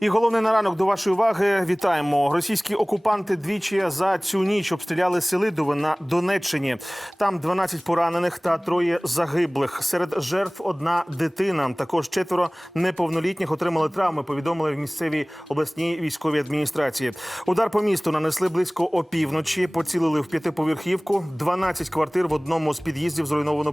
І головне на ранок до вашої уваги вітаємо. Російські окупанти двічі за цю ніч обстріляли Селидове на Донеччині. Там 12 поранених та троє загиблих. Серед жертв одна дитина. Також четверо неповнолітніх отримали травми. Повідомили в місцевій обласній військовій адміністрації. Удар по місту нанесли близько опівночі. Поцілили в п'ятиповерхівку. 12 квартир в одному з під'їздів зруйновано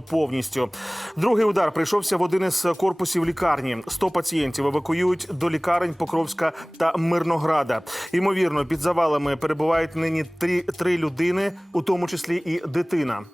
повністю. Другий удар прийшовся в один із корпусів лікарні. 100 пацієнтів евакуюють до лікарень Покровська та Мирнограда. Ймовірно, під завалами перебувають нині три, три людини, у тому числі і дитина.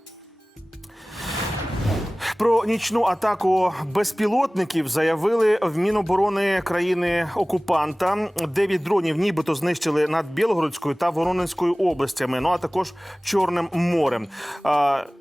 Про нічну атаку безпілотників заявили в Міноборони країни окупанта. Дев'ять дронів нібито знищили над Білгородською та Воронезькою областями. Ну а також Чорним морем.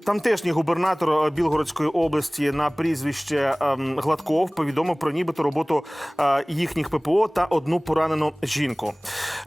Тамтешній губернатор Білгородської області на прізвище ем, Гладков повідомив про нібито роботу е, їхніх ППО та одну поранену жінку.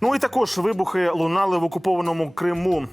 Ну і також вибухи лунали в окупованому Криму.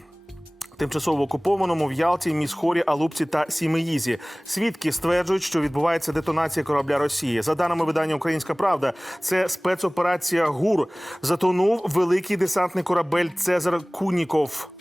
Тимчасово окупованому в Ялті, Місхорі, Алупці та Сімеїзі. Свідки стверджують, що відбувається детонація корабля Росії. За даними видання Українська Правда, це спецоперація ГУР. Затонув великий десантний корабель Цезар Куніков.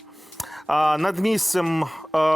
Над місцем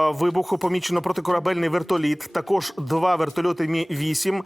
вибуху помічено протикорабельний вертоліт. Також два вертольоти Мі 8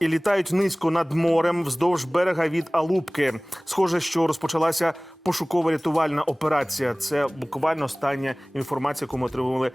і літають низько над морем вздовж берега від Алупки. Схоже, що розпочалася пошуково-рятувальна операція. Це буквально остання інформація, яку ми отримували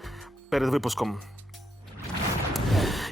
перед випуском.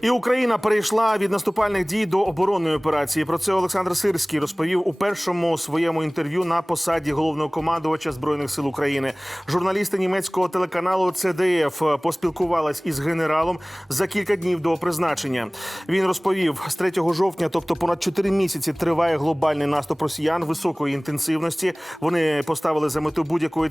І Україна перейшла від наступальних дій до оборонної операції. Про це Олександр Сирський розповів у першому своєму інтерв'ю на посаді головного командувача збройних сил України. Журналісти німецького телеканалу ЦДФ поспілкувались із генералом за кілька днів до призначення. Він розповів, з 3 жовтня, тобто понад 4 місяці, триває глобальний наступ росіян високої інтенсивності. Вони поставили за мету будь-якою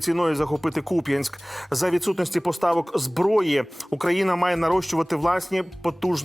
ціною захопити Куп'янськ. За відсутності поставок зброї Україна має нарощувати власні потужні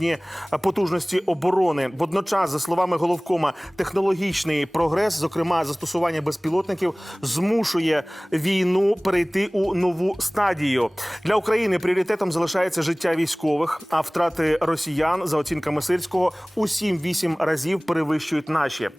потужності оборони. Водночас, за словами головкома, технологічний прогрес, зокрема застосування безпілотників, змушує війну перейти у нову стадію. Для України пріоритетом залишається життя військових, а втрати росіян за оцінками сирського у 7-8 разів перевищують наші.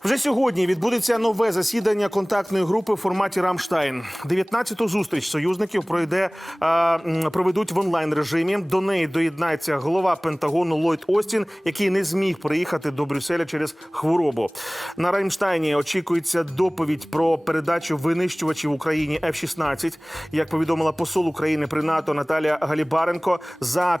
Вже сьогодні відбудеться нове засідання контактної групи в форматі Рамштайн. 19-ту зустріч союзників пройде е, проведуть в онлайн режимі. До неї доєднається голова Пентагону Ллойд Остін, який не зміг приїхати до Брюсселя через хворобу. На Рамштайні очікується доповідь про передачу винищувачів Україні F-16. Як повідомила посол України при НАТО Наталія Галібаренко, за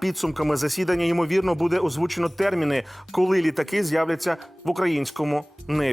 підсумками засідання ймовірно буде озвучено терміни, коли літаки з'являться в українському небі.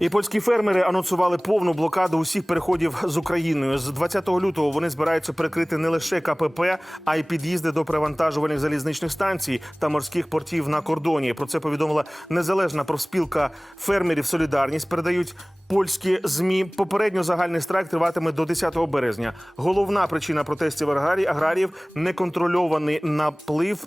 І польські фермери анонсували повну блокаду усіх переходів з Україною. З 20 лютого вони збираються перекрити не лише КПП, а й під'їзди до перевантажувальних залізничних станцій та морських портів на кордоні. Про це повідомила незалежна профспілка фермерів Солідарність. Передають польські змі. Попередньо загальний страйк триватиме до 10 березня. Головна причина протестів аграрі- аграріїв неконтрольований наплив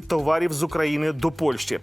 товарів з України до Польщі.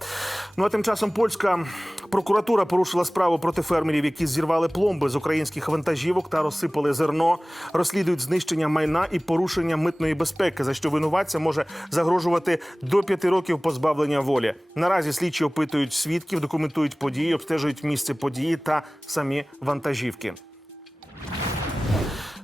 Ну а тим часом польська прокуратура порушила справу проти фермерів, які зірвали пломби з українських вантажівок та розсипали зерно. Розслідують знищення майна і порушення митної безпеки, за що винуватця може загрожувати до п'яти років позбавлення волі. Наразі слідчі опитують свідків, документують події, обстежують місце події та самі вантажівки вантажівки.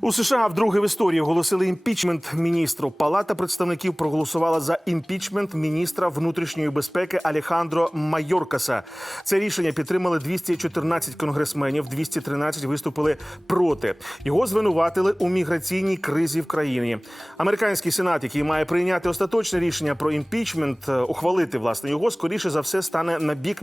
У США вдруге в історії оголосили імпічмент міністру. Палата представників проголосувала за імпічмент міністра внутрішньої безпеки Алехандро Майоркаса. Це рішення підтримали 214 конгресменів, 213 виступили проти. Його звинуватили у міграційній кризі в країні. Американський сенат, який має прийняти остаточне рішення про імпічмент, е, ухвалити власне його скоріше за все стане на бік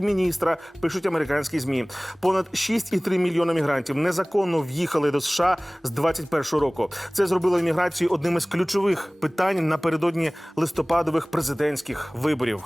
міністра. Пишуть американські змі. Понад 6,3 мільйона мігрантів незаконно в'їхали до США з 21 року. Це зробило імміграцію одним із ключових питань напередодні листопадових президентських виборів.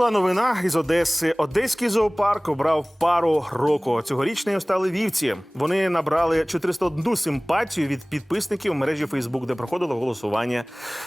Мила новина із Одеси. Одеський зоопарк обрав пару року. Цьогоріч нею стали вівці. Вони набрали 401 симпатію від підписників мережі Фейсбук, де проходило голосування.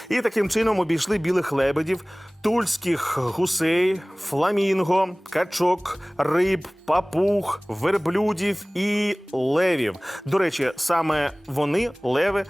І таким чином обійшли білих лебедів, тульських гусей, фламінго, качок, риб, папуг, верблюдів і левів. До речі, саме вони, леви,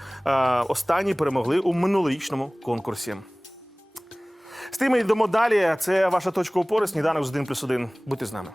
останні перемогли у минулорічному конкурсі. З тим йдемо далі. Це ваша точка опори. Сніданок з 1 плюс 1. Будьте з нами.